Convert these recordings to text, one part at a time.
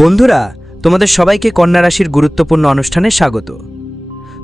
বন্ধুরা, তোমাদের সবাইকে কন্যা রাশির গুরুত্বপূর্ণ অনুষ্ঠানে স্বাগত।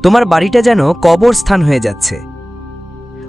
তোমার বাড়িটা যেন কবর স্থান হয়ে যাচ্ছে।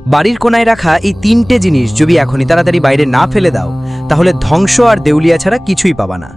বাড়ির কোনায় রাখা এই তিনটে জিনিস যদি এখনই তাড়াতাড়ি বাইরে না ফেলে দাও, তাহলে ধ্বংস আর দেউলিয়া ছাড়া কিছুই পাবা না।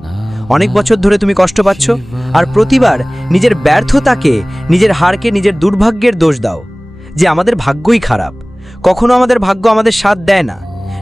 অনেক বছর ধরে তুমি কষ্ট পাচ্ছ, আর প্রতিবার নিজের ব্যর্থতাকে, নিজের হারকে, নিজের দুর্ভাগ্যের দোষ দাও, যে আমাদের ভাগ্যই খারাপ। কখনো আমাদের ভাগ্য আমাদের সাথ দেয় না।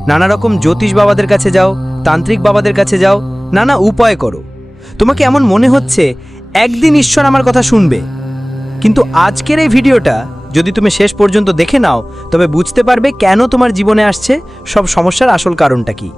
নানা রকম জ্যোতিষ বাবাদের কাছে যাও, তান্ত্রিক বাবাদের কাছে যাও, নানা উপায় করো। তোমাকে এমন মনে হচ্ছে, একদিন ঈশ্বর আমার কথা শুনবে। কিন্তু আজকের এই ভিডিওটা যদি তুমি শেষ পর্যন্ত দেখে নাও, তবে বুঝতে পারবে কেন তোমার জীবনে আসছে সব সমস্যার আসল কারণটা কি।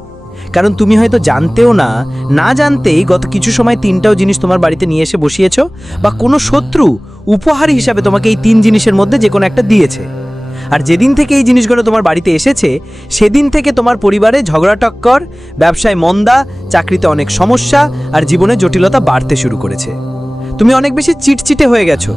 কারণ তুমি হয়তো জানতেও না না জানতেই গত কিছু সময় তিনটাও জিনিস তোমার বাড়িতে নিয়ে এসে বসিয়েছ, বা কোনো শত্রু, উপহার হিসাবে তোমাকে এই তিন জিনিসের মধ্যে যে কোনো একটা দিয়েছে। আর যেদিন থেকে এই জিনিসগুলো তোমার বাড়িতে এসেছে, সেদিন থেকে তোমার পরিবারে ঝগড়া টক্কর, ব্যবসায় মন্দা, চাকরিতে অনেক সমস্যা আর জীবনে জটিলতা বাড়তে শুরু করেছে। তুমি অনেক বেশি চিটচিটে হয়ে গেছো,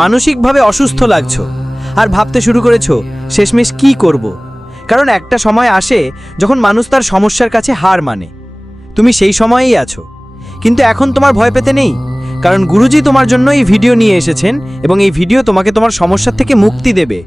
মানসিকভাবে অসুস্থ লাগছো আর ভাবতে শুরু করেছ, শেষমেশ কি করব। কারণ একটা সময় আসে যখন মানুষ তার সমস্যার কাছে হার মানে। তুমি সেই সময়েই আছো। কিন্তু এখন তোমার ভয় পেতে নেই, কারণ গুরুজি তোমার জন্য এই ভিডিও নিয়ে এসেছেন এবং এই ভিডিও তোমাকে তোমার সমস্যার থেকে মুক্তি দেবে।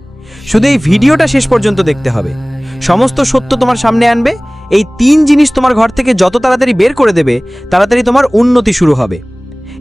শুধু এই ভিডিওটা শেষ পর্যন্ত দেখতে হবে। সমস্ত সত্য তোমার সামনে আনবে, এই তিন জিনিস তোমার ঘর থেকে যত তাড়াতাড়ি বের করে দেবে, তাড়াতাড়ি তোমার উন্নতি শুরু হবে।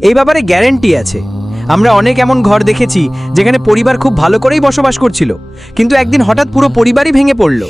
এই ব্যাপারে গ্যারেন্টি আছে। আমরা অনেক এমন ঘর দেখেছি, যেখানে পরিবার খুব ভালো করেই বসবাস করছিল, কিন্তু একদিন হঠাৎ পুরো পরিবারই ভেঙে পড়ল।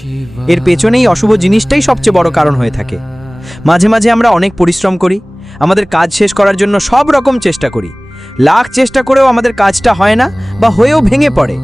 এর পেছনেই অশুভ জিনিসটাই সবচেয়ে বড় কারণ হয়ে থাকে। মাঝে মাঝে আমরা অনেক পরিশ্রম করি, আমাদের কাজ শেষ করার জন্য সব রকম চেষ্টা করি। লাখ চেষ্টা করেও আমাদের কাজটা হয় না বা হয়েও ভেঙে পড়ে।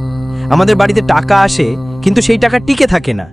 আমাদের বাড়িতে টাকা আসে, কিন্তু সেই টাকা টিকে থাকে না।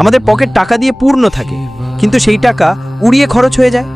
আমাদের পকেট টাকা দিয়ে পূর্ণ থাকে, কিন্তু সেই টাকা উড়িয়ে খরচ হয়ে যায়।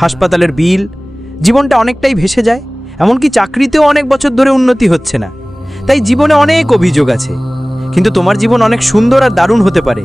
হাসপাতালের বিল, জীবনটা অনেকটাই ভেসে যায়, এমনকি চাকরিতেও অনেক বছর ধরে উন্নতি হচ্ছে না। তাই জীবনে অনেক অভিযোগ আছে, কিন্তু তোমার জীবন অনেক সুন্দর আর দারুণ হতে পারে।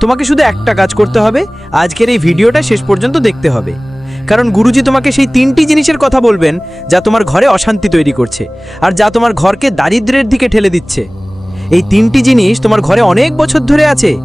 তোমাকে শুধু একটা কাজ করতে হবে, আজকের এই ভিডিওটা শেষ পর্যন্ত দেখতে হবে। কারণ গুরুজি তোমাকে সেই তিনটি জিনিসের কথা বলবেন যা তোমার ঘরে অশান্তি তৈরি করছে আর যা তোমার ঘরকে দারিদ্র্যের দিকে ঠেলে দিচ্ছে। এই তিনটি জিনিস তোমার ঘরে অনেক বছর ধরে আছে।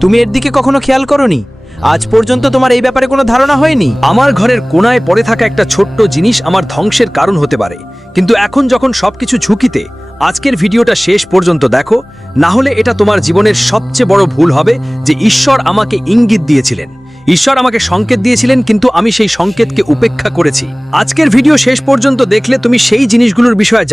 তুমি এর দিকে কখনো খেয়াল করনি? আজ পর্যন্ত তোমার এই ব্যাপারে কোনো ধারণা হয়নি? আমার ঘরের কোনায় পড়ে থাকা একটা ছোট্ট জিনিস আমার ধ্বংসের কারণ হতে পারে। কিন্তু এখন যখন সবকিছু ঝুঁকিতে, আজকের ভিডিওটা শেষ পর্যন্ত দেখো। না হলে এটা তোমার জীবনের সবচেয়ে বড় ভুল হবে যে ঈশ্বর আমাকে ইঙ্গিত দিয়েছিলেন। ঈশ্বর আমাকে সংকেত দিয়েছিলেন, কিন্তু আমি সেই সংকেতকে উপেক্ষা করেছি। আজকের ভিডিও শেষ পর্যন্ত দেখলে তুমি সেই জিনিসগুলোর বিষয়ে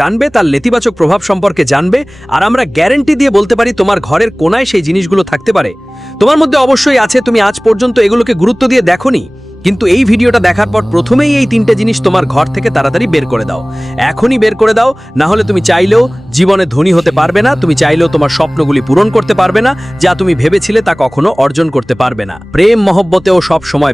জানবে, তার নেতিবাচক প্রভাব সম্পর্কে জানবে, আর আমরা গ্যারেন্টি দিয়ে বলতে পারি তোমার ঘরের কোনায় সেই জিনিসগুলো থাকতে পারে। তোমার মধ্যে অবশ্যই আছে, তুমি আজ পর্যন্ত এগুলোকে গুরুত্ব দিয়ে দেখোনি। কিন্তু এই ভিডিওটা দেখার পর প্রথমেই এই তিনটে জিনিস তোমার ঘর থেকে তাড়াতাড়ি বের করে দাও। এখনই বের করে দাও না হলে তুমি চাইলেও জীবনে ধনী হতে পারবে না, তুমি চাইলেও তোমার স্বপ্নগুলি পূরণ করতে পারবে না, যা তুমি ভেবেছিলে তা কখনো অর্জন করতে পারবে না। প্রেম মহব্বতেও সব সময়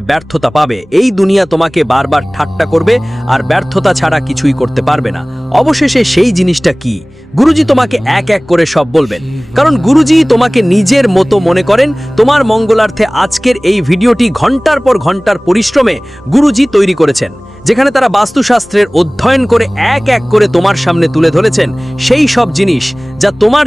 ব্যর্থতা পাবে। এই দুনিয়া তোমাকে বারবার ঠাট্টা করবে আর ব্যর্থতা ছাড়া কিছুই করতে পারবে না। অবশেষে সেই জিনিসটা কি? গুরুজি তোমাকে এক এক করে সব বলবেন। কারণ গুরুজি তোমাকে নিজের মতো মনে করেন। তোমার মঙ্গলার্থে আজকের এই ভিডিওটি ঘণ্টার পর ঘণ্টার পরিশ্রমে গুরুজি তৈরি করেছেন, যেখানে তারা বাস্তুশাস্ত্রের অধ্যয়ন করে এক এক করে তোমার সামনে তুলে ধরেছেন সেই সব জিনিস যা তোমার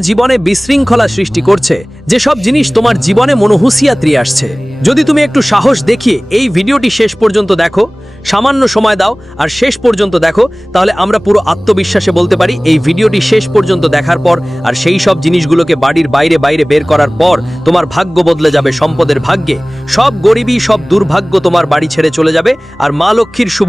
জীবনে বিশৃঙ্খলা সৃষ্টি করছে। যে সব জিনিস তোমার জীবনে মনোহুসিয়াত্রী আসছে। যদি তুমি একটু সাহস দেখিয়ে এই ভিডিওটি শেষ পর্যন্ত দেখো, সামান্য সময় দাও আর শেষ পর্যন্ত দেখো, তাহলে আমরা পুরো আত্মবিশ্বাসে বলতে পারি এই ভিডিওটি শেষ পর্যন্ত দেখার পর আর সেই সব জিনিসগুলোকে বাড়ির বাইরে বাইরে বের করার পর তোমার ভাগ্য বদলে যাবে সম্পদের ভাগ্যে। সব গরিবী সব দুর্ভাগ্য তোমার বাড়ি ছেড়ে চলে যাবে আর মা লক্ষ্মীর শুভ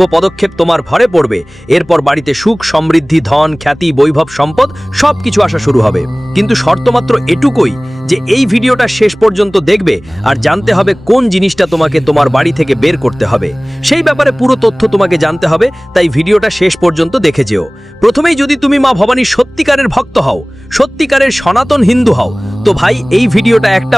পদক্ষেপ তোমার ভরে পড়বে। এরপর বাড়িতে সুখ, সমৃদ্ধি, ধন, খ্যাতি, বৈভব, সম্পদ সব কিছু আসা শুরু হবে। কিন্তু শর্ত মাত্র এটুকুই যে এই ভিডিওটা শেষ পর্যন্ত দেখবে আর জানতে হবে কোন জিনিসটা তোমাকে তোমার বাড়ি থেকে বের করতে হবে। সেই ব্যাপারে পুরো তথ্য তোমাকে জানতে হবে, তাই ভিডিওটা শেষ পর্যন্ত দেখে যেও। প্রথমেই যদি তুমি মা ভবানীর সত্যিকারের ভক্ত হও, সত্যিকারের সনাতন হিন্দু হও, তো ভাই এই ভিডিওটা একটা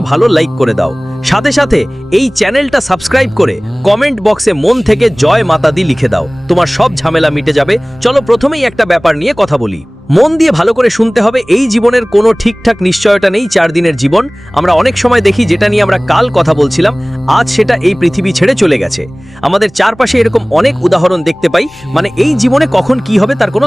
ভালো লাইক করে দাও। সাথে সাথে এই চ্যানেলটা সাবস্ক্রাইব করে কমেন্ট বক্সে মন থেকে জয় মাতা দি লিখে দাও। তোমার সব ঝামেলা মিটে যাবে। চলো প্রথমেই একটা ব্যাপার নিয়ে কথা বলি। মন দিয়ে ভালো করে শুনতে হবে, এই জীবনের কোনো ঠিকঠাক নিশ্চয়তা নেই চার দিনের জীবন। আমরা অনেক সময় দেখি যেটা নিয়ে আমরা কাল কথা বলছিলাম, আজ সেটা এই পৃথিবী ছেড়ে চলে গেছে। আমাদের চারপাশে এরকম অনেক উদাহরণ দেখতে পাই মানে এই জীবনে কখন কি হবে তার কোনো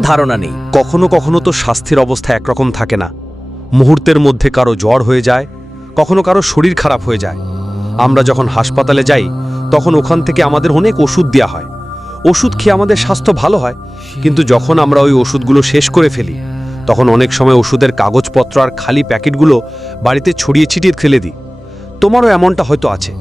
ধারণা নেই। কখনো কখনো তো স্বাস্থ্যের অবস্থা একরকম থাকে না। মুহূর্তের মধ্যে কারও জ্বর হয়ে যায় কখনো কারও শরীর খারাপ হয়ে যায়। আমরা যখন হাসপাতালে যাই, তখন ওখান থেকে আমাদের অনেক ওষুধ দেওয়া হয়। ওষুধ খেয়ে আমাদের স্বাস্থ্য ভালো হয়, কিন্তু যখন আমরা ওই ওষুধগুলো শেষ করে ফেলি, তখন অনেক সময় ওষুধের কাগজপত্র আর খালি প্যাকেটগুলো বাড়িতে ছড়িয়ে ছিটিয়ে ফেলে দিই। তোমারও এমনটা হয়তো আছে।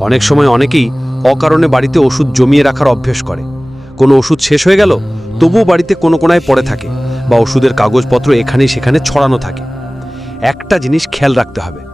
অনেক সময় অনেকেই অকারণে বাড়িতে ওষুধ জমিয়ে রাখার অভ্যেস করে। কোনো ওষুধ শেষ হয়ে গেল, তবুও বাড়িতে কোনো কোনায় পড়ে থাকে বা ওষুধের কাগজপত্র এখানে সেখানে ছড়ানো থাকে। একটা জিনিস খেয়াল রাখতে হবে।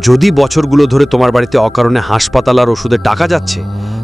যদি বছরগুলো ধরে তোমার বাড়িতে অকারণে হাসপাতাল আর ওষুধের টাকা যাচ্ছে,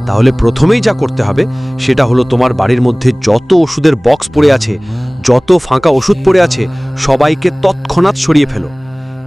তাহলে প্রথমেই যা করতে হবে সেটা হলো তোমার বাড়ির মধ্যে যত ওষুধের বক্স পড়ে আছে, যত ফাঁকা ওষুধ পড়ে আছে, সবাইকে তৎক্ষণাৎ সরিয়ে ফেলো।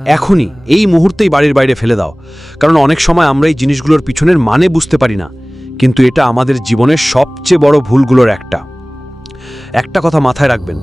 এখনই, এই মুহূর্তেই বাড়ির বাইরে ফেলে দাও। কারণ অনেক সময় আমরা এই জিনিসগুলোর পিছনের মানে বুঝতে পারি না। কিন্তু এটা আমাদের জীবনের সবচেয়ে বড় ভুলগুলোর একটা। একটা কথা মাথায় রাখবেন,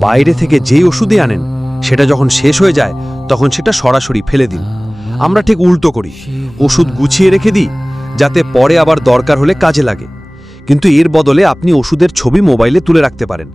বাইরে থেকে যেই ওষুধই আনেন, সেটা যখন শেষ হয়ে যায়, তখন সেটা সরাসরি ফেলে দিন। আমরা ঠিক উল্টো করি। ওষুধ গুছিয়ে রেখে দিই, যাতে পরে আবার দরকার হলে কাজে লাগে। কিন্তু এর বদলে আপনি ওষুধের ছবি মোবাইলে তুলে রাখতে পারেন।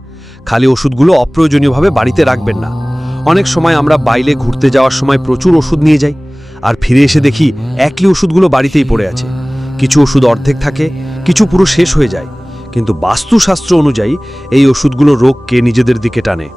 খালি ওষুধগুলো অপ্রয়োজনীয়ভাবে বাড়িতে রাখবেন না। অনেক সময় আমরা বাইরে ঘুরতে যাওয়ার সময় প্রচুর ওষুধ নিয়ে যাই, আর ফিরে এসে দেখি একই ওষুধগুলো বাড়িতেই পড়ে আছে। কিছু ওষুধ অর্ধেক থাকে, কিছু পুরো শেষ হয়ে যায়। কিন্তু বাস্তুশাস্ত্র অনুযায়ী এই ওষুধগুলো রোগকে নিজেদের দিকে টানে।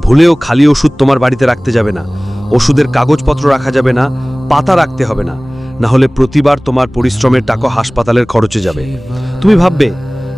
ভুলেও খালি ওষুধ তোমার বাড়িতে রাখতে যাবে না। ওষুধের কাগজপত্র রাখা যাবে না। পাতা রাখতে হবে না না হলে প্রতিবার তোমার পরিশ্রমের টাকা হাসপাতালের খরচে যাবে। তুমি ভাববে,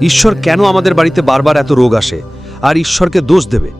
ঈশ্বর কেন আমাদের বাড়িতে বারবার এত রোগ আসে? আর ঈশ্বরকে দোষ দেবে।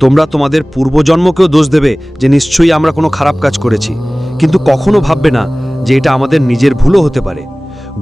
তোমরা তোমাদের পূর্বজন্মকেও দোষ দেবে যে নিশ্চয়ই আমরা কোনো খারাপ কাজ করেছি। কিন্তু কখনো ভাববে না যে এটা আমাদের নিজের ভুলও হতে পারে।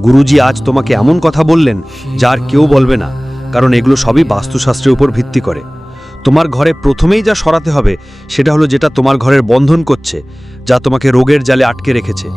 গুরুজি আজ তোমাকে এমন কথা বললেন, যার কেউ বলবে না, কারণ এগুলো সবই বাস্তুশাস্ত্রের উপর ভিত্তি করে। তোমার ঘরে প্রথমেই যা সরাতে হবে, সেটা হলো যেটা তোমার ঘরের বন্ধন করছে, যা তোমাকে রোগের জালে আটকে রেখেছে।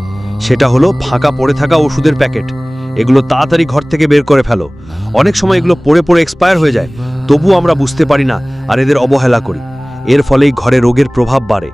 সেটা হলো ফাঁকা পড়ে থাকা ওষুধের প্যাকেট। এগুলো তাড়াতাড়ি ঘর থেকে বের করে ফেলো। অনেক সময় এগুলো পড়ে পড়ে এক্সপায়ার হয়ে যায়, তবুও আমরা বুঝতে পারি না আর এদের অবহেলা করি। এর ফলেই ঘরে রোগের প্রভাব বাড়ে।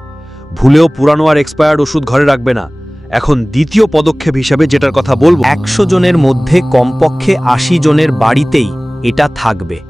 ভুলেও পুরানো আর এক্সপায়ার্ড ওষুধ ঘরে রাখবে না। এখন দ্বিতীয় পদক্ষেপ হিসাবে যেটার কথা বলব একশো জনের মধ্যে কমপক্ষে আশি জনের বাড়িতেই এটা থাকবে।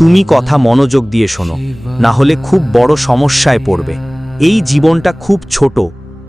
তুমি কথা মনোযোগ দিয়ে শোনো না হলে খুব বড় সমস্যায় পড়বে। এই জীবনটা খুব ছোট,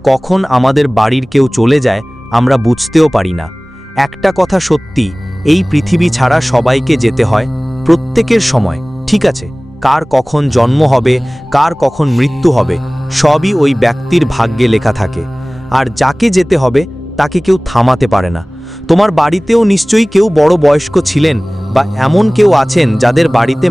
কখন আমাদের বাড়ির কেউ চলে যায়, আমরা বুঝতেও পারি না। একটা কথা সত্যি, এই পৃথিবী ছাড়া সবাইকে যেতে হয়, প্রত্যেকের সময়, ঠিক আছে? কার কখন জন্ম হবে, কার কখন মৃত্যু হবে, সবই ওই ব্যক্তির ভাগ্যে লেখা থাকে। আর যাকে যেতে হবে, তাকে কেউ থামাতে পারে না। তোমার বাড়িতেও নিশ্চয়ই কেউ বড় বয়স্ক ছিলেন বা এমন কেউ আছেন যাদের বাড়িতে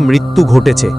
মৃত্যু ঘটেছে।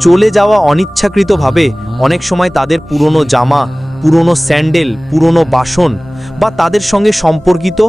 চলে যাওয়া অনিচ্ছাকৃতভাবে অনেক সময় তাদের পুরনো জামা, পুরনো স্যান্ডেল, পুরনো বাসন বা তাদের সঙ্গে সম্পর্কিত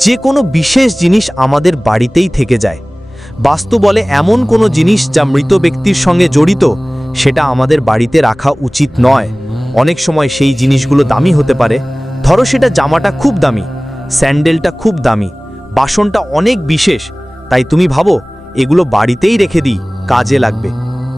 যে কোনো বিশেষ জিনিস আমাদের বাড়িতেই থেকে যায়। বাস্তু বলে এমন কোনো জিনিস যা মৃত ব্যক্তির সঙ্গে জড়িত, সেটা আমাদের বাড়িতে রাখা উচিত নয়। অনেক সময় সেই জিনিসগুলো দামি হতে পারে। ধরো সেটা জামাটা খুব দামি। স্যান্ডেলটা খুব দামি, বাসনটা অনেক বিশেষ, তাই তুমি ভাবো, এগুলো বাড়িতেই রেখে দিই, কাজে লাগবে।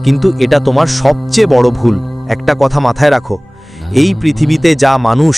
কিন্তু এটা তোমার সবচেয়ে বড় ভুল, একটা কথা মাথায় রাখো, এই পৃথিবীতে যা মানুষ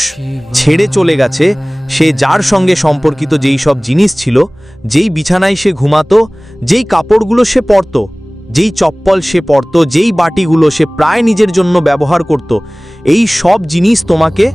ছেড়ে চলে গেছে, সে যার সঙ্গে সম্পর্কিত যেই সব জিনিস ছিল, যেই বিছানায় সে ঘুমাতো, যেই কাপড়গুলো সে পরতো, যেই চপ্পল সে পরতো, যেই বাটিগুলো সে প্রায় নিজের জন্য ব্যবহার করত, এই সব জিনিস তোমাকে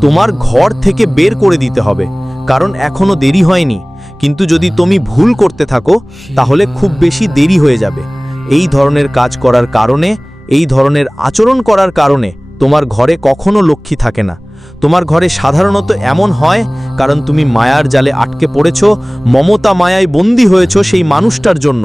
তোমার ঘর থেকে বের করে দিতে হবে। কারণ এখনও দেরি হয়নি। কিন্তু যদি তুমি ভুল করতে থাকো, তাহলে খুব বেশি দেরি হয়ে যাবে। এই ধরনের কাজ করার কারণে, এই ধরনের আচরণ করার কারণে তোমার ঘরে কখনো লক্ষ্মী থাকে না। তোমার ঘরে সাধারণত এমন হয়, কারণ তুমি মায়ার জালে আটকে পড়েছ, মমতা মায়ায় বন্দী হয়েছ সেই মানুষটার জন্য।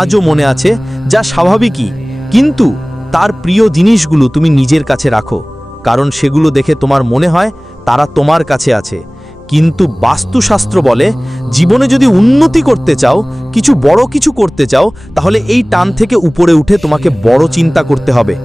আজও মনে আছে, যা স্বাভাবিকই। কিন্তু তার প্রিয় জিনিসগুলো তুমি নিজের কাছে রাখো, কারণ সেগুলো দেখে তোমার মনে হয় তারা তোমার কাছে আছে। কিন্তু বাস্তুশাস্ত্র বলে, জীবনে যদি উন্নতি করতে চাও, কিছু বড় কিছু করতে চাও, তাহলে এই টান থেকে উপরে উঠে তোমাকে বড় চিন্তা করতে হবে।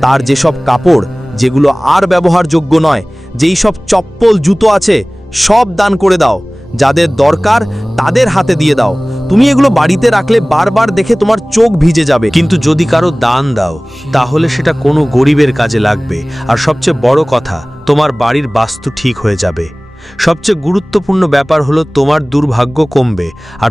তার যেসব কাপড়, যেগুলো আর ব্যবহারযোগ্য নয়, যেই সব চপ্পল, জুতো আছে, সব দান করে দাও। যাদের দরকার, তাদের হাতে দিয়ে দাও। তুমি এগুলো বাড়িতে রাখলে বারবার দেখে তোমার চোখ ভিজে যাবে। কিন্তু যদি কারও দান দাও, তাহলে সেটা কোনো গরিবের কাজে লাগবে। আর সবচেয়ে বড় কথা, তোমার বাড়ির বাস্তু ঠিক হয়ে যাবে। সবচেয়ে গুরুত্বপূর্ণ ব্যাপার হলো তোমার দুর্ভাগ্য কমবে আর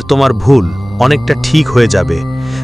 তোমার ভুল অনেকটা ঠিক হয়ে যাবে।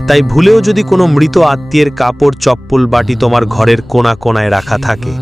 তাই ভুলেও যদি কোনো মৃত আত্মীয়ের কাপড় চপ্পল বাটি তোমার ঘরের কোনা কোনায় রাখা থাকে,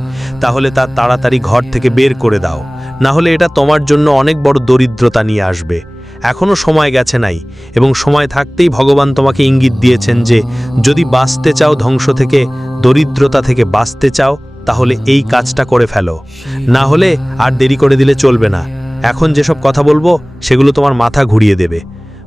তাহলে তা তাড়াতাড়ি ঘর থেকে বের করে দাও। না হলে এটা তোমার জন্য অনেক বড় দরিদ্রতা নিয়ে আসবে। এখনও সময় গেছে নাই এবং সময় থাকতেই ভগবান তোমাকে ইঙ্গিত দিয়েছেন যে, যদি বাঁচতে চাও ধ্বংস থেকে, দরিদ্রতা থেকে বাঁচতে চাও তাহলে এই কাজটা করে ফেলো। না হলে আর দেরি করে দিলে চলবে না। এখন যেসব কথা বলব, সেগুলো তোমার মাথা ঘুরিয়ে দেবে।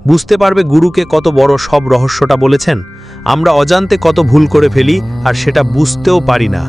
বুঝতে পারবে গুরুকে কত বড় সব রহস্যটা বলেছেন? আমরা অজান্তে কত ভুল করে ফেলি আর সেটা বুঝতেও পারি না।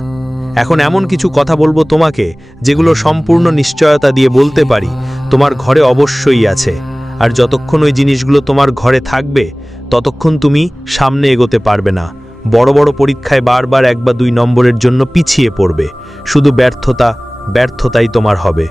এখন এমন কিছু কথা বলব তোমাকে, যেগুলো সম্পূর্ণ নিশ্চয়তা দিয়ে বলতে পারি। তোমার ঘরে অবশ্যই আছে। আর যতক্ষণ ওই জিনিসগুলো তোমার ঘরে থাকবে, ততক্ষণ তুমি সামনে এগোতে পারবে না। বড় বড় পরীক্ষায় বারবার এক বা দুই নম্বরের জন্য পিছিয়ে পড়বে। শুধু ব্যর্থতা, ব্যর্থতাই তোমার হবে।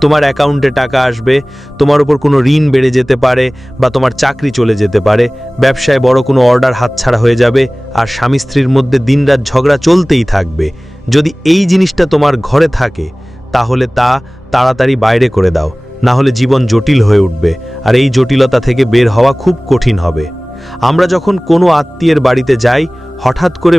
তোমার অ্যাকাউন্টে টাকা আসবে, তোমার উপর কোনো ঋণ বেড়ে যেতে পারে বা তোমার চাকরি চলে যেতে পারে। ব্যবসায় বড় কোনো অর্ডার হাতছাড়া হয়ে যাবে আর স্বামী স্ত্রীর মধ্যে দিনরাত ঝগড়া চলতেই থাকবে। যদি এই জিনিসটা তোমার ঘরে থাকে, তাহলে তা তাড়াতাড়ি বাইরে করে দাও না হলে জীবন জটিল হয়ে উঠবে। আর এই জটিলতা থেকে বের হওয়া খুব কঠিন হবে। আমরা যখন কোনো আত্মীয়ের বাড়িতে যাই, হঠাৎ করে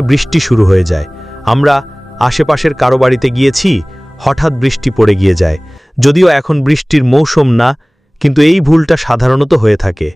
বৃষ্টি শুরু হয়ে যায়। আমরা আশেপাশের কারও বাড়িতে গিয়েছি, হঠাৎ বৃষ্টি পড়ে গিয়ে যায়। যদিও এখন বৃষ্টির মৌসুম না, কিন্তু এই ভুলটা সাধারণত হয়ে থাকে।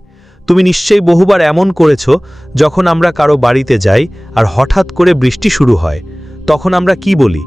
তুমি নিশ্চয়ই বহুবার এমন করেছ, যখন আমরা কারও বাড়িতে যাই আর হঠাৎ করে বৃষ্টি শুরু হয়। তখন আমরা কি বলি?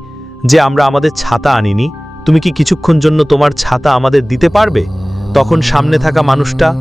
যে আমরা আমাদের ছাতা আনিনি, তুমি কি কিছুক্ষণ জন্য তোমার ছাতা আমাদের দিতে পারবে? তখন সামনে থাকা মানুষটা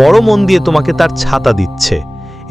বড় মন দিয়ে তোমাকে তার ছাতা দিচ্ছে।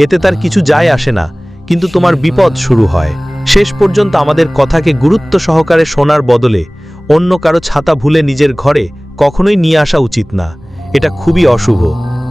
এতে তার কিছু যায় আসে না, কিন্তু তোমার বিপদ শুরু হয়। শেষ পর্যন্ত আমাদের কথাকে গুরুত্ব সহকারে শোনার বদলে অন্য কারও ছাতা ভুলে নিজের ঘরে কখনোই নিয়ে আসা উচিত না। এটা খুবই অশুভ,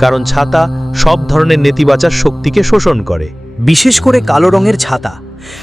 কারণ ছাতা সব ধরনের নেতিবাচার শক্তিকে শোষণ করে। বিশেষ করে কালো রঙের ছাতা।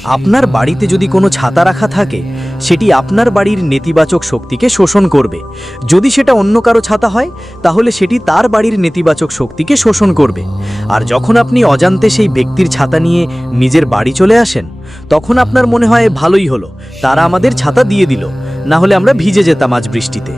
আপনার বাড়িতে যদি কোনো ছাতা রাখা থাকে, সেটি আপনার বাড়ির নেতিবাচক শক্তিকে শোষণ করবে। যদি সেটা অন্য কারও ছাতা হয়, তাহলে সেটি তার বাড়ির নেতিবাচক শক্তিকে শোষণ করবে। আর যখন আপনি অজান্তে সেই ব্যক্তির ছাতা নিয়ে নিজের বাড়ি চলে আসেন, তখন আপনার মনে হয় ভালোই হলো, তারা আমাদের ছাতা দিয়ে দিল, না হলে আমরা ভিজে যেতাম আজ বৃষ্টিতে।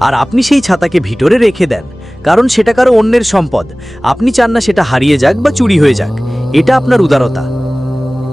আর আপনি সেই ছাতাকে ভিতরে রেখে দেন, কারণ সেটা কারও অন্যের সম্পদ। আপনি চান না সেটা হারিয়ে যাক বা চুরি হয়ে যাক। এটা আপনার উদারতা।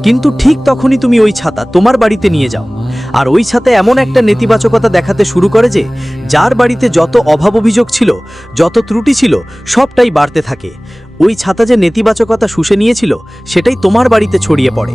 কিন্তু ঠিক তখনই তুমি ওই ছাতা তোমার বাড়িতে নিয়ে যাও। আর ওই ছাতা এমন একটা নেতিবাচকতা দেখাতে শুরু করে যে, যার বাড়িতে যত অভাব অভিযোগ ছিল, যত ত্রুটি ছিল, সবটাই বাড়তে থাকে। ওই ছাতা যে নেতিবাচকতা শুষে নিয়েছিল, সেটাই তোমার বাড়িতে ছড়িয়ে পড়ে।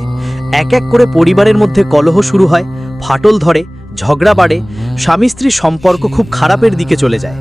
এক এক করে পরিবারের মধ্যে কলহ শুরু হয়, ফাটল ধরে ঝগড়া বাড়ে, স্বামী স্ত্রীর সম্পর্ক খুব খারাপের দিকে চলে যায়,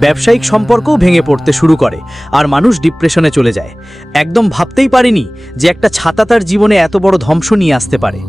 ব্যবসায়িক সম্পর্কও ভেঙে পড়তে শুরু করে আর মানুষ ডিপ্রেশনে চলে যায়। একদম ভাবতেই পারেনি যে একটা ছাতা তার জীবনে এত বড় ধ্বংস নিয়ে আসতে পারে।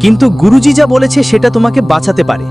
কিন্তু গুরুজি যা বলেছে সেটা তোমাকে বাঁচাতে পারে।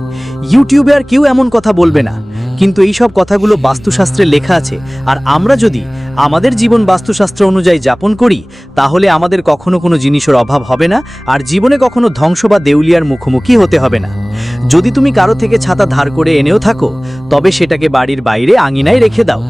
ইউটিউবে আর কেউ এমন কথা বলবে না। কিন্তু এইসব কথাগুলো বাস্তুশাস্ত্রে লেখা আছে। আর আমরা যদি আমাদের জীবন বাস্তুশাস্ত্র অনুযায়ী যাপন করি, তাহলে আমাদের কখনো কোনো জিনিসের অভাব হবে না, আর জীবনে কখনো ধ্বংস বা দেউলিয়ার মুখোমুখি হতে হবে না। যদি তুমি কারও থেকে ছাতা ধার করে এনেও থাকো, তবে সেটাকে বাড়ির বাইরে আঙিনায় রেখে দাও।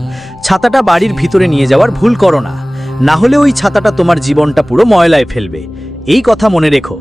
ছাতাটা বাড়ির ভিতরে নিয়ে যাওয়ার ভুল করো না। না হলে ওই ছাতাটা তোমার জীবনটা পুরো ময়লায় ফেলবে। এই কথা মনে রেখো।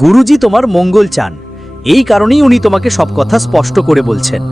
গুরুজি তোমার মঙ্গল চান। এই কারণেই উনি তোমাকে সব কথা স্পষ্ট করে বলছেন।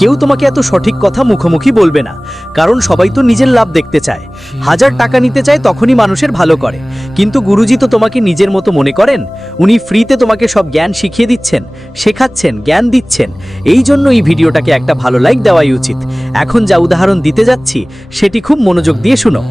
কেউ তোমাকে এত সঠিক কথা মুখোমুখি বলবে না, কারণ সবাই তো নিজের লাভ দেখতে চায়। হাজার টাকা নিতে চায় তখনই মানুষের ভালো করে। কিন্তু গুরুজি তো তোমাকে নিজের মতো মনে করেন? উনি ফ্রিতে তোমাকে সব জ্ঞান শিখিয়ে দিচ্ছেন, শেখাচ্ছেন, জ্ঞান দিচ্ছেন। এই জন্য এই ভিডিওটাকে একটা ভালো লাইক দেওয়াই উচিত। এখন যা উদাহরণ দিতে যাচ্ছি, সেটি খুব মনোযোগ দিয়ে শুনো।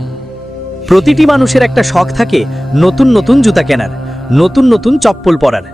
প্রতিটি মানুষের একটা শখ থাকে নতুন নতুন জুতা কেনার, নতুন নতুন চপ্পল পরার।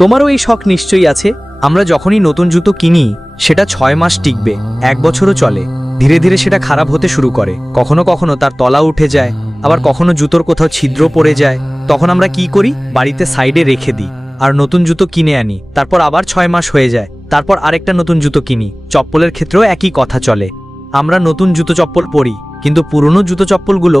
তোমারও এই শখ নিশ্চয়ই আছে? আমরা যখনই নতুন জুতো কিনি, সেটা ছয় মাস টিকবে, এক বছরও চলে। ধীরে ধীরে সেটা খারাপ হতে শুরু করে। কখনো কখনো তার তলা উঠে যায়, আবার কখনো জুতোর কোথাও ছিদ্র পড়ে যায়। তখন আমরা কি করি? বাড়িতে সাইডে রেখে দিই, আর নতুন জুতো কিনে আনি। তারপর আবার ছয় মাস হয়ে যায়, তারপর আরেকটা নতুন জুতো কিনি। চপ্পলের ক্ষেত্রেও একই কথা চলে। আমরা নতুন জুতো চপ্পল পরি, কিন্তু পুরনো জুতো চপ্পলগুলো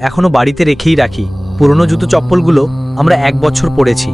এখনও বাড়িতে রেখেই রাখি। পুরনো জুতো চপ্পলগুলো আমরা এক বছর পরেছি।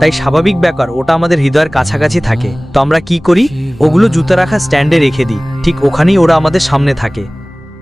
তাই স্বাভাবিক ব্যাপার, ওটা আমাদের হৃদয়ের কাছাকাছি থাকে। তো আমরা কি করি? ওগুলো জুতো রাখা স্ট্যান্ডে রেখে দিই। ঠিক ওখানেই ওরা আমাদের সামনে থাকে।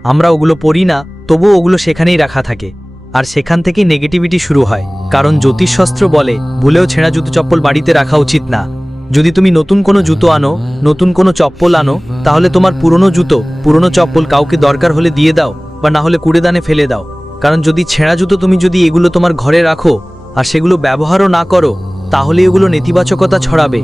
আমরা ওগুলো পড়ি না, তবুও ওগুলো সেখানেই রাখা থাকে। আর সেখান থেকেই নেগেটিভিটি শুরু হয়। কারণ জ্যোতিষশাস্ত্র বলে, ভুলেও ছেঁড়া জুতো চপ্পল বাড়িতে রাখা উচিত না। যদি তুমি নতুন কোনো জুতো আনো, নতুন কোনো চপ্পল আনো, তাহলে তোমার পুরনো জুতো, পুরনো চপ্পল কাউকে দরকার হলে দিয়ে দাও, বা না হলে কুড়েদানে ফেলে দাও। কারণ যদি ছেঁড়া জুতো তুমি যদি এগুলো তোমার ঘরে রাখো, আর সেগুলো ব্যবহারও না করো তাহলে এগুলো নেতিবাচকতা ছড়াবে।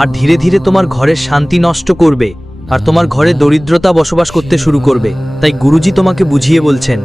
আর ধীরে ধীরে তোমার ঘরের শান্তি নষ্ট করবে আর তোমার ঘরে দরিদ্রতা বসবাস করতে শুরু করবে। তাই গুরুজি তোমাকে বুঝিয়ে বলছেন,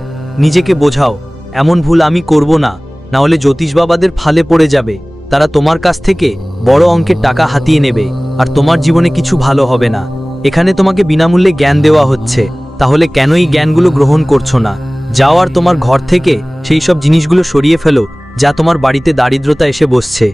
নিজেকে বোঝাও, এমন ভুল আমি করব না না হলে জ্যোতিষ বাবাদের ফালে পড়ে যাবে। তারা তোমার কাছ থেকে বড় অঙ্কের টাকা হাতিয়ে নেবে আর তোমার জীবনে কিছু ভালো হবে না। এখানে তোমাকে বিনামূল্যে জ্ঞান দেওয়া হচ্ছে, তাহলে কেনই জ্ঞানগুলো গ্রহণ করছ না? যাও আর তোমার ঘর থেকে সেই সব জিনিসগুলো সরিয়ে ফেলো, যা তোমার বাড়িতে দারিদ্রতা এসে বসছে।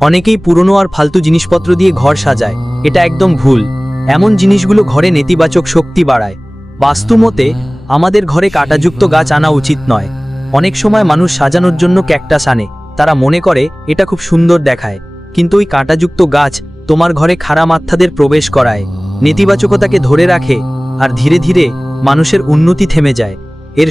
অনেকেই পুরনো আর ফালতু জিনিসপত্র দিয়ে ঘর সাজায়। এটা একদম ভুল। এমন জিনিসগুলো ঘরে নেতিবাচক শক্তি বাড়ায়। বাস্তুমতে, আমাদের ঘরে কাঁটাযুক্ত গাছ আনা উচিত নয়। অনেক সময় মানুষ সাজানোর জন্য ক্যাকটাস আনে। তারা মনে করে, এটা খুব সুন্দর দেখায়। কিন্তু ওই কাঁটাযুক্ত গাছ তোমার ঘরে খারাপ আত্মাদের প্রবেশ করায়, নেতিবাচকতাকে ধরে রাখে, আর ধীরে ধীরে মানুষের উন্নতি থেমে যায়। এর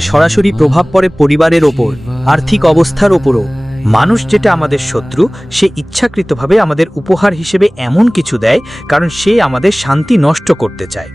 সরাসরি প্রভাব পড়ে পরিবারের ওপর, আর্থিক অবস্থার ওপরও। মানুষ যেটা আমাদের শত্রু, সে ইচ্ছাকৃতভাবে আমাদের উপহার হিসেবে এমন কিছু দেয়, কারণ সে আমাদের শান্তি নষ্ট করতে চায়।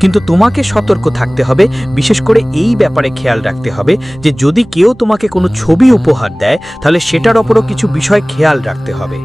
কিন্তু তোমাকে সতর্ক থাকতে হবে, বিশেষ করে এই ব্যাপারে খেয়াল রাখতে হবে যে যদি কেউ তোমাকে কোনো ছবি উপহার দেয়, তাহলে সেটার ওপরও কিছু বিষয় খেয়াল রাখতে হবে।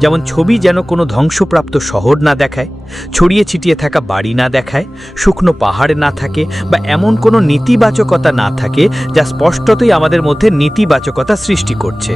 যেমন ছবি যেন কোনো ধ্বংসপ্রাপ্ত শহর না দেখায়, ছড়িয়ে ছিটিয়ে থাকা বাড়ি না দেখায়, শুকনো পাহাড় না থাকে বা এমন কোনো নেতিবাচকতা না থাকে যা স্পষ্টতই আমাদের মধ্যে নেতিবাচকতা সৃষ্টি করছে।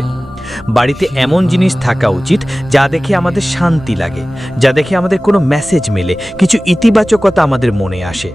বাড়িতে এমন জিনিস থাকা উচিত যা দেখে আমাদের শান্তি লাগে, যা দেখে আমাদের কোনো মেসেজ মেলে, কিছু ইতিবাচকতা আমাদের মনে আসে।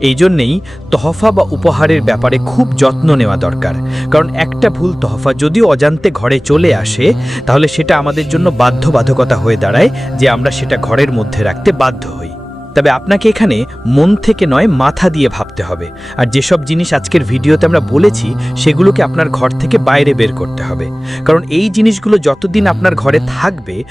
এই জন্যেই তহফা বা উপহারের ব্যাপারে খুব যত্ন নেওয়া দরকার। কারণ একটা ভুল তহফা যদিও অজান্তে ঘরে চলে আসে, তাহলে সেটা আমাদের জন্য বাধ্যবাধকতা হয়ে দাঁড়ায় যে আমরা সেটা ঘরের মধ্যে রাখতে বাধ্য হই। তবে আপনাকে এখানে মন থেকে নয়, মাথা দিয়ে ভাবতে হবে। আর যেসব জিনিস আজকের ভিডিওতে আমরা বলেছি, সেগুলোকে আপনার ঘর থেকে বাইরে বের করতে হবে। কারণ এই জিনিসগুলো যতদিন আপনার ঘরে থাকবে,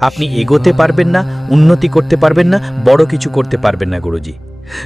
আপনি এগোতে পারবেন না, উন্নতি করতে পারবেন না, বড় কিছু করতে পারবেন না, গুরুজি।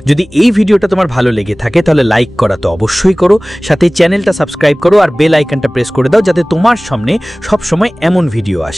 যদি এই ভিডিওটা তোমার ভালো লেগে থাকে, তাহলে লাইক করা তো অবশ্যই করো, সাথে চ্যানেলটা সাবস্ক্রাইব করো আর বেল আইকনটা প্রেস করে দাও, যাতে তোমার সামনে সবসময় এমন ভিডিও আসে।